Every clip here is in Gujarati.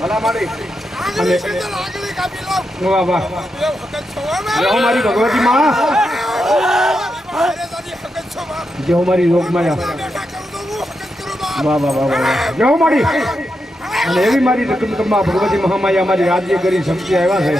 ભલા મારી વાહ વાહ જય મારી ભગવતી માં મારી રોગ માયા. વાહ વાહ વાહ વાહ જય મારી. અને એવી મારી રકમકમમાં ભગવતી મહામાયા મારી રાજ્ય કરી શક્તિ આવ્યા છે.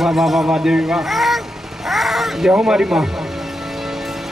વાહ વાહ વાહ વાહ દેવી વાહ. જય હો મારી માં.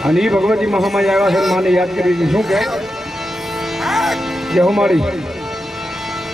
અને એ ભગવતી મહામાયા આવ્યા છે, માને યાદ કરી શું કે મારી.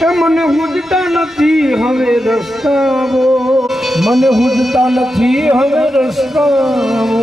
એ મને હુજતા નથી હવે રસ્તાઓ. મને હુજતા નથી હવે રસ્તાઓ.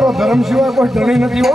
તમારો ધર્મ સિવાય કોઈ ધણી નથી હો.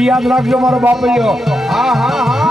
યાદ રાખજો મારો બાપૈયો. હા હા હા.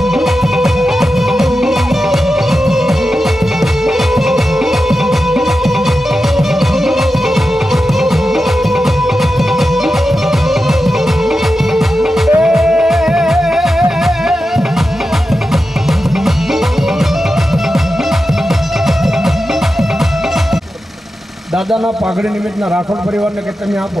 દાદાના પાઘડી નિમિત્તના રાઠોડ પરિવારને કે તમે આપો.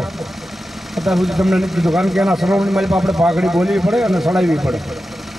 અત્યાર સુધી તમને નથી કીધું, કારણ કે એના સરવણી માલિક આપણે પાઘડી બોલવી પડે અને સડાવવી પડે.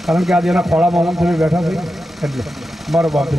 કારણ કે આજે એના ખોળામાં હું તમે બેઠા થઈ એટલે મારો બાપ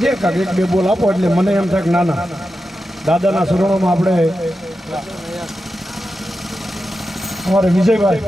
જે કાંક એક બે બોલ આપો, એટલે મને એમ થાય કે ના ના. દાદાના સરવણોમાં આપણે અમારે વિજયભાઈ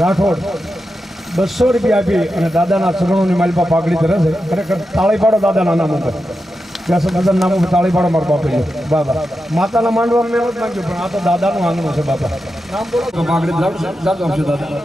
રાઠોડ બસો રૂપિયા આપી અને દાદાના ચરણોની માલિપા પાઘડી ધરે છે. ખરેખર તાળી પાડો દાદાના નામ ઉપર. વ્યાસ દાદાના નામ તાળી પાડો મારો બાપા બાબા માતાના માંડવા મેં જ માંગ્યું પણ આ તો દાદાનું આંગણું છે બાબા નામ બોલો. તો દાદા. આપશે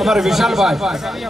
અમારે વિશાલભાઈ,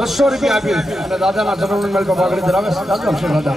બસો રૂપિયા આપી અને દાદાના ચરણોની પર પાઘડી ધરાવે દાદા આપશે દાદા.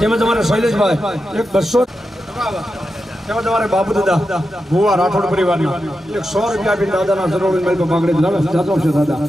તેમાં તમારે શૈલેષભાઈ, એક બસો તેમાં તમારે બાબુ દાદા ભુવા રાઠોડ પરિવારના. એક સો રૂપિયા આપીને દાદાના સરોવર મેલ પર માગણી ધરાવે દાદા છે દાદા.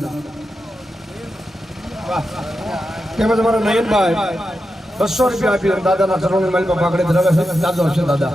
તેમાં તમારે નયનભાઈ. બસો રૂપિયા આપી દાદાના સરોવર મેલ પાકડે ધરાવે છે. જાતો છે દાદા.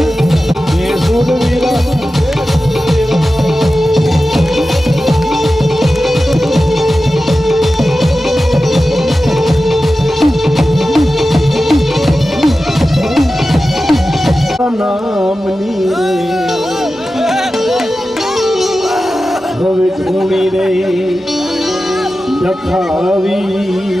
લખાવી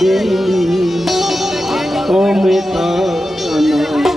દેવી અમે તાના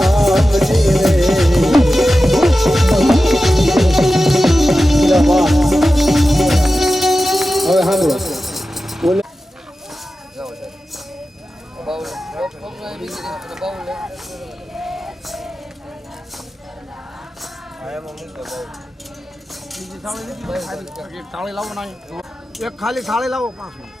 એક ખાલી થાળી લાવો પાંચ મિનિટ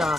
હા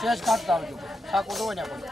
શેષ કાઢતા આવજો શાક ઉડવા ને આપણે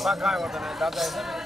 કાંઈ વાંધો નહીં દાદા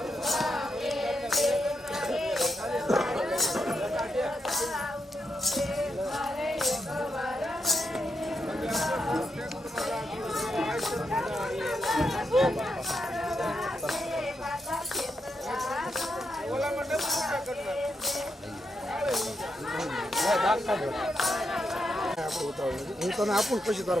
હું તને આપું પછી તારે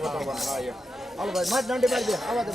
એમ. હાલો ભાઈ મારી દાંડી મારી દે. આવા દે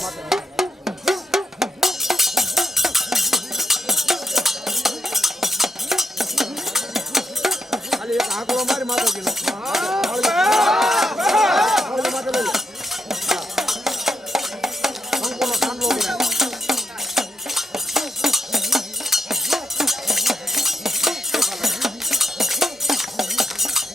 એક આંકડો મારી માતાજીનો થાળી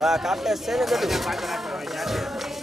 હા કાપે છે ને બધું?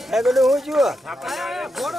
એ બધું હું છું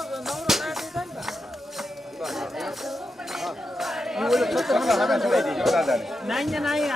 નહીં નહીં